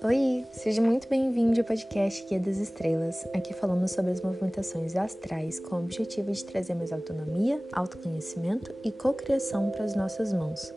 Oi, seja muito bem-vindo ao podcast Guia das Estrelas. Aqui falamos sobre as movimentações astrais com o objetivo de trazer mais autonomia, autoconhecimento e cocriação para as nossas mãos.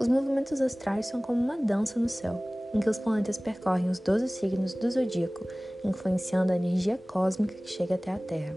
Os movimentos astrais são como uma dança no céu, em que os planetas percorrem os 12 signos do zodíaco, influenciando a energia cósmica que chega até a Terra.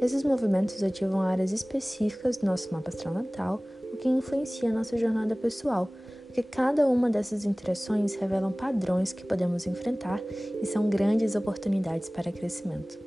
Esses movimentos ativam áreas específicas do nosso mapa astral natal, o que influencia a nossa jornada pessoal, porque cada uma dessas interações revelam padrões que podemos enfrentar e são grandes oportunidades para crescimento.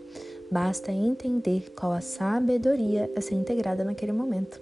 Basta entender qual a sabedoria a ser integrada naquele momento.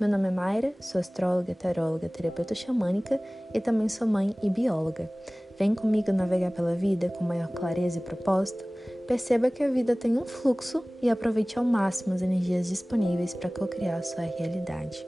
Meu nome é Mayra, sou astróloga, taróloga, terapeuta xamânica e também sou mãe e bióloga. Vem comigo navegar pela vida com maior clareza e propósito. Perceba que a vida tem um fluxo e aproveite ao máximo as energias disponíveis para co-criar sua realidade.